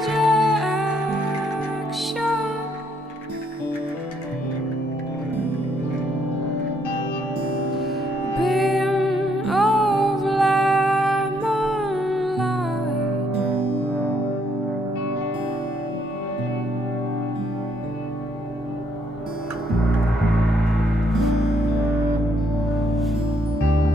就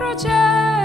project